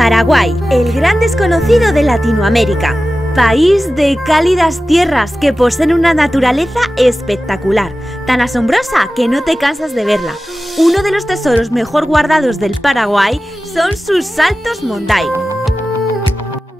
Paraguay, el gran desconocido de Latinoamérica. País de cálidas tierras que poseen una naturaleza espectacular, tan asombrosa que no te cansas de verla. Uno de los tesoros mejor guardados del Paraguay son sus saltos Monday.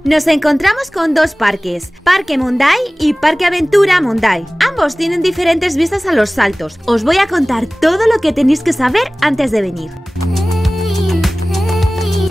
Nos encontramos con dos parques, Parque Monday y Parque Aventura Monday. Ambos tienen diferentes vistas a los saltos. Os voy a contar todo lo que tenéis que saber antes de venir.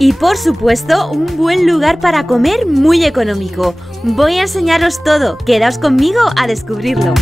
Y por supuesto, un buen lugar para comer muy económico. Voy a enseñaros todo, quedaos conmigo a descubrirlo.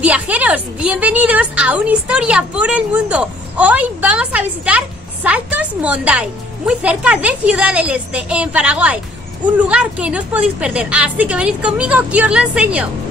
Viajeros, bienvenidos a una historia por el mundo. Hoy vamos a visitar Saltos Monday, muy cerca de Ciudad del Este, en Paraguay. Un lugar que no os podéis perder, así que venid conmigo que os lo enseño.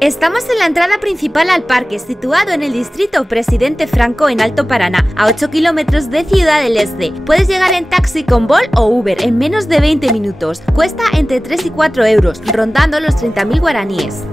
Estamos en la entrada principal al parque, situado en el distrito Presidente Franco en Alto Paraná, a 8 kilómetros de Ciudad del Este. Puedes llegar en taxi con Bol o Uber en menos de 20 minutos. Cuesta entre 3 y 4 euros, rondando los 30.000 guaraníes.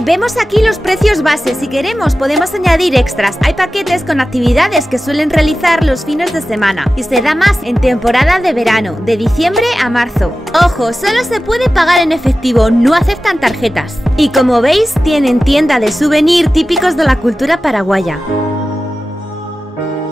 Vemos aquí los precios base, si queremos podemos añadir extras. Hay paquetes con actividades que suelen realizar los fines de semana y se da más en temporada de verano, de diciembre a marzo. Ojo, solo se puede pagar en efectivo, no aceptan tarjetas. Y como veis, tienen tienda de souvenir típicos de la cultura paraguaya.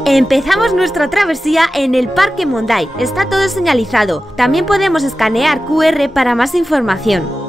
Empezamos nuestra travesía en el Parque Monday. Está todo señalizado. También podemos escanear QR para más información.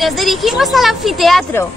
Nos dirigimos al anfiteatro.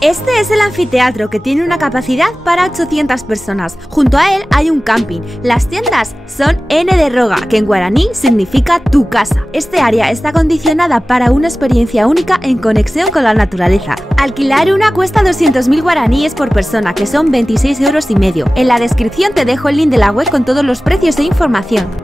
Este es el anfiteatro que tiene una capacidad para 800 personas. Junto a él hay un camping. Las tiendas son N de Roga, que en guaraní significa tu casa. Este área está condicionada para una experiencia única en conexión con la naturaleza. Alquilar una cuesta 200.000 guaraníes por persona, que son 26 euros y medio. En la descripción te dejo el link de la web con todos los precios e información.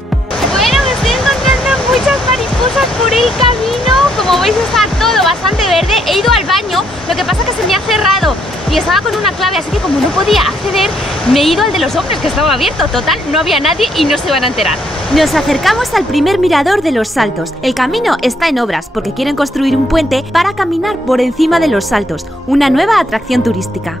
Verde. He ido al baño, lo que pasa es que se me ha cerrado y estaba con una clave, así que como no podía acceder, me he ido al de los hombres que estaba abierto. Total, no había nadie y no se van a enterar. Nos acercamos al primer mirador de los saltos. El camino está en obras porque quieren construir un puente para caminar por encima de los saltos, una nueva atracción turística.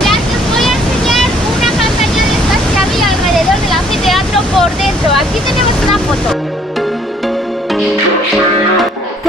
Ya os voy a enseñar una pantalla de estas que había alrededor del anfiteatro por dentro. Aquí tenemos una foto.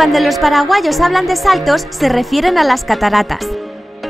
Cuando los paraguayos hablan de saltos, se refieren a las cataratas.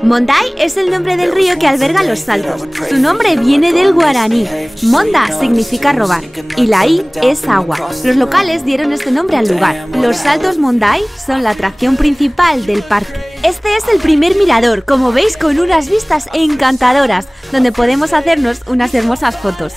Monday es el nombre del río que alberga los saltos. Su nombre viene del guaraní. Monda significa robar y la I es agua. Los locales dieron este nombre al lugar. Los saltos Monday son la atracción principal del parque. Este es el primer mirador, como veis con unas vistas encantadoras, donde podemos hacernos unas hermosas fotos.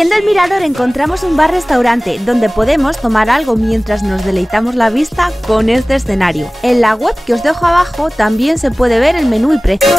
Siguiendo el mirador encontramos un bar-restaurante donde podemos tomar algo mientras nos deleitamos la vista con este escenario. En la web que os dejo abajo también se puede ver el menú y precios.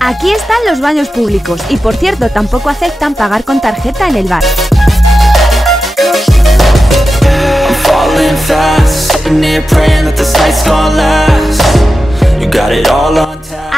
Aquí están los baños públicos y por cierto tampoco aceptan pagar con tarjeta en el bar.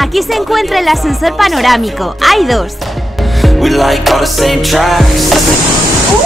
Aquí se encuentra el ascensor panorámico. Hay dos. ¡Uh!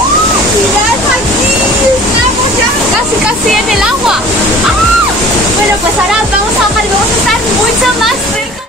¡Mirad aquí! Estamos ya casi casi en el agua. ¡Ah! Bueno, pues ahora vamos a bajar y vamos a estar mucho más cerca.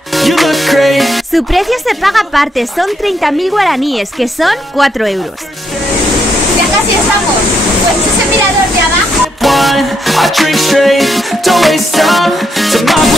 Su precio se paga aparte, son 30.000 guaraníes, que son 4 euros. Ya casi estamos. Pues ese mirador de abajo.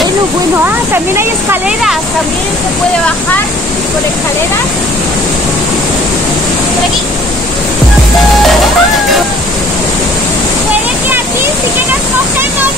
Bueno, bueno, ah, también hay escaleras, también se puede bajar por escaleras. Por aquí. Puede que aquí sí que nos cogemos.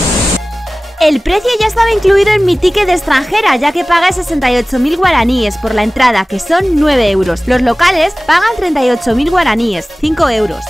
El precio ya estaba incluido en mi ticket de extranjera, ya que paga 68.000 guaraníes por la entrada, que son 9 euros. Los locales pagan 38.000 guaraníes, 5 euros.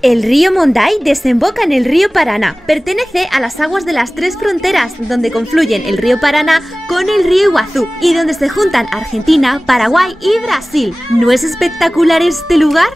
El río Monday desemboca en el río Paraná. Pertenece a las aguas de las tres fronteras, donde confluyen el río Paraná con el río Iguazú y donde se juntan Argentina, Paraguay y Brasil. ¿No es espectacular este lugar?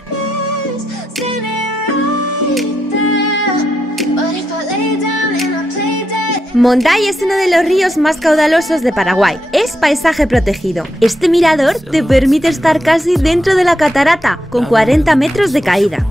Monday es uno de los ríos más caudalosos de Paraguay. es paisaje protegido. Este mirador te permite estar casi dentro de la catarata, con 40 metros de caída.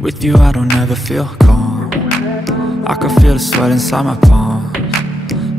With you I don't ever feel calm I can feel the sweat inside my palms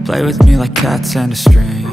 Play with me like cats and a string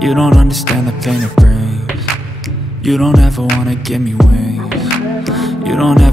You don't understand the pain it brings You don't ever wanna give me wings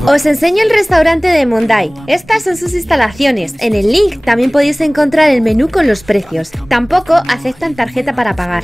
Os enseño el restaurante de Mondai. Estas son sus instalaciones. En el link también podéis encontrar el menú con los precios. Tampoco aceptan tarjeta para pagar.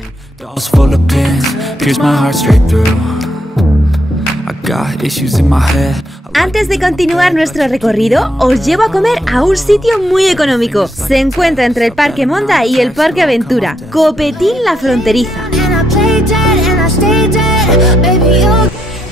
Antes de continuar nuestro recorrido, os llevo a comer a un sitio muy económico. Se encuentra entre el Parque Monda y el Parque Aventura, Copetín la Fronteriza.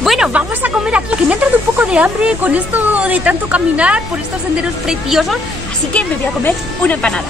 Bueno, vamos a comer aquí, que me ha entrado un poco de hambre con esto de tanto caminar por estos senderos preciosos, así que me voy a comer una empanada.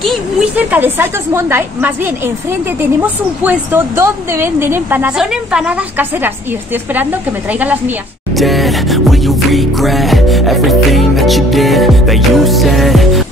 Aquí, muy cerca de Saltos Monday, más bien enfrente, tenemos un puesto donde venden empanadas. Son empanadas caseras y estoy esperando que me traigan las mías.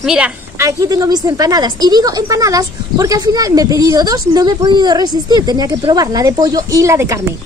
Mira, aquí tengo mis empanadas. Y digo empanadas porque al final me he pedido dos, no me he podido resistir. Tenía que probar la de pollo y la de carne.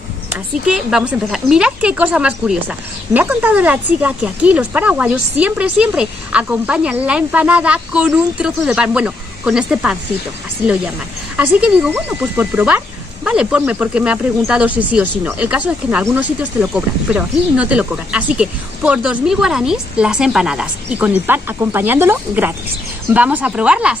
Así que vamos a empezar. Mirad qué cosa más curiosa. Me ha contado la chica que aquí los paraguayos siempre, siempre acompañan la empanada con un trozo de pan. Bueno, con este pancito, así lo llaman. Así que digo, bueno, pues por probar, vale, ponme porque me ha preguntado si sí o si no. El caso es que en algunos sitios te lo cobran, pero aquí no te lo cobran. Así que por 2.000 guaraníes las empanadas y con el pan acompañándolo gratis. Vamos a probarlas.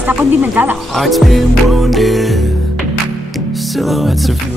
Está condimentada.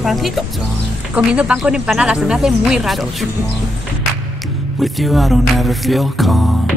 Pancito. Comiendo pan con empanadas se me hace muy raro. With you I don't ever feel calm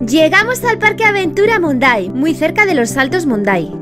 Llegamos al Parque Aventura Mondai, muy cerca de los Saltos Mondai.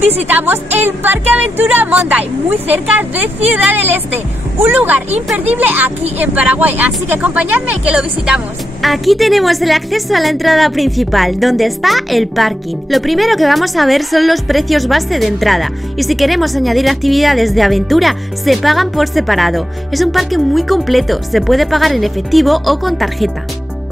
Visitamos el Parque Aventura Mondai, muy cerca de Ciudad del Este. Un lugar imperdible aquí en Paraguay, así que acompañadme que lo visitamos. Aquí tenemos el acceso a la entrada principal, donde está el parking. Lo primero que vamos a ver son los precios base de entrada, y si queremos añadir actividades de aventura, se pagan por separado. Es un parque muy completo, se puede pagar en efectivo o con tarjeta.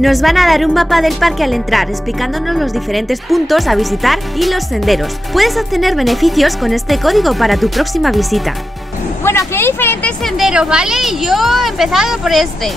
Nos van a dar un mapa del parque al entrar, explicándonos los diferentes puntos a visitar y los senderos. Puedes obtener beneficios con este código para tu próxima visita. Bueno, aquí hay diferentes senderos, ¿vale? Y yo he empezado por este.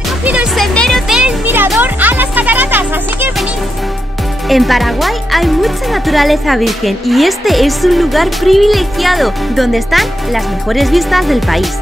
He cogido el sendero del mirador a las cataratas, así que venid. En Paraguay hay mucha naturaleza virgen y este es un lugar privilegiado donde están las mejores vistas del país.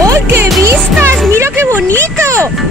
¡Oh, qué vistas! ¡Mira qué bonito!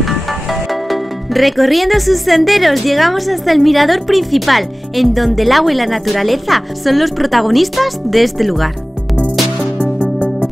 Recorriendo sus senderos llegamos hasta el mirador principal, en donde el agua y la naturaleza son los protagonistas de este lugar.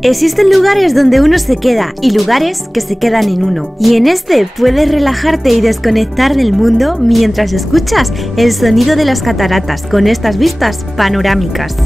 Existen lugares donde uno se queda y lugares que se quedan en uno. Y en este puedes relajarte y desconectar del mundo mientras escuchas el sonido de las cataratas con estas vistas panorámicas.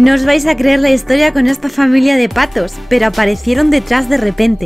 No os vais a creer la historia con esta familia de patos, pero aparecieron detrás de repente.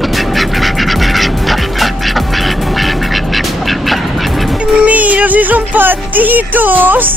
Mira, si son patitos.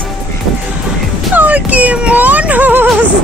¡Ay, qué monos!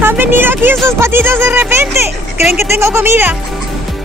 Han venido aquí esos patitos de repente. ¿Creen que tengo comida?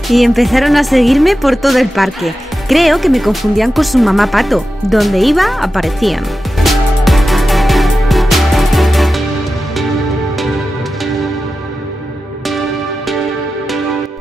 Y empezaron a seguirme por todo el parque. Creo que me confundían con su mamá pato. Donde iba, aparecían.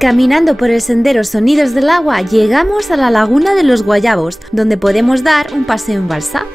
Caminando por el sendero Sonidos del Agua, llegamos a la Laguna de los Guayabos, donde podemos dar un paseo en balsa.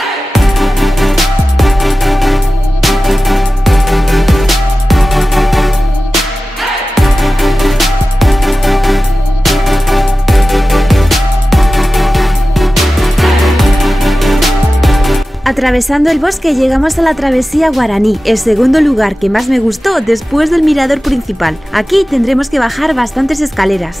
Atravesando el bosque llegamos a la travesía Guaraní, el segundo lugar que más me gustó después del mirador principal. Aquí tendremos que bajar bastantes escaleras.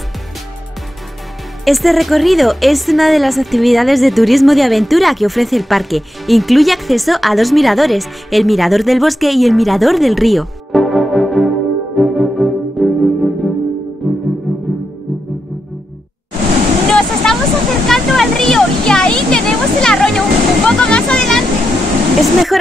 Este recorrido es una de las actividades de turismo de aventura que ofrece el parque. Incluye acceso a dos miradores, el mirador del bosque y el mirador del río.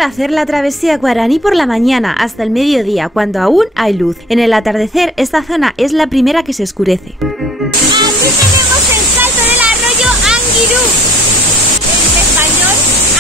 Hacer la travesía Guaraní por la mañana hasta el mediodía, cuando aún hay luz. En el atardecer, esta zona es la primera que se oscurece. Aquí tenemos el salto del arroyo Anguirú. En español,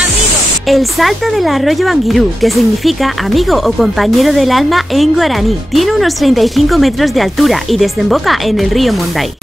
amigo. El salto del arroyo Anguirú, que significa amigo o compañero del alma en guaraní, tiene unos 35 metros de altura y desemboca en el río Monday.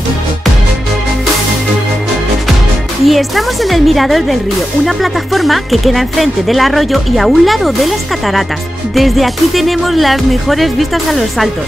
Y estamos en el Mirador del Río, una plataforma que queda enfrente del arroyo y a un lado de las cataratas. Desde aquí tenemos las mejores vistas a los saltos.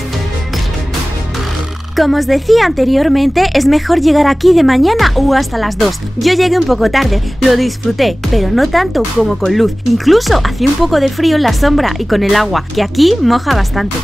Como os decía anteriormente, es mejor llegar aquí de mañana o hasta las 2. Yo llegué un poco tarde, lo disfruté, pero no tanto como con luz. Incluso hacía un poco de frío en la sombra y con el agua, que aquí moja bastante.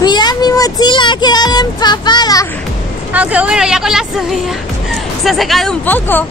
Mirad mi mochila, ha quedado empapada. Aunque bueno, ya con la subida se ha secado un poco.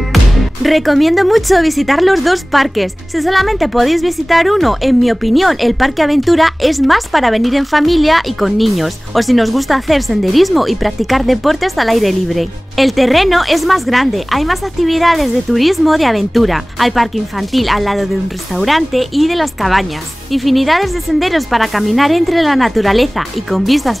Recomiendo mucho visitar los dos parques. Si solamente podéis visitar uno, en mi opinión, el Parque Aventura es más para venir en familia y con niños, o si nos gusta hacer senderismo y practicar deportes al aire libre. El terreno es más grande, hay más actividades de turismo de aventura, hay parque infantil al lado de un restaurante y de las cabañas, infinidades de senderos para caminar entre la naturaleza y con vistas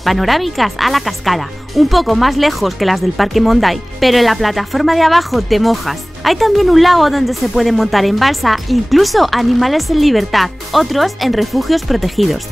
panorámicas a la cascada, un poco más lejos que las del Parque Monday, pero en la plataforma de abajo te mojas. Hay también un lago donde se puede montar en balsa, incluso animales en libertad, otros en refugios protegidos.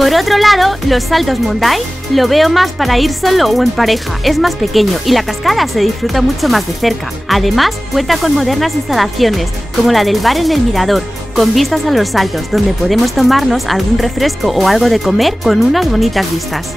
Por otro lado, los saltos Monday lo veo más para ir solo o en pareja, es más pequeño y la cascada se disfruta mucho más de cerca. Además, cuenta con modernas instalaciones, como la del bar en el Mirador, con vistas a los saltos, donde podemos tomarnos algún refresco o algo de comer con unas bonitas vistas.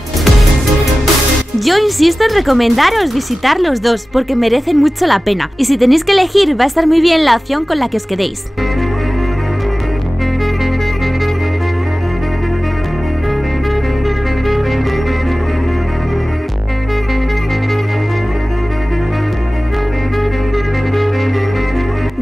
Yo insisto en recomendaros visitar los dos porque merecen mucho la pena y si tenéis que elegir va a estar muy bien la opción con la que os quedéis.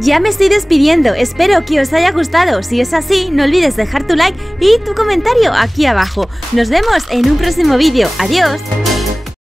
Ya me estoy despidiendo, espero que os haya gustado. Si es así, no olvides dejar tu like y tu comentario aquí abajo. Nos vemos en un próximo vídeo. Adiós.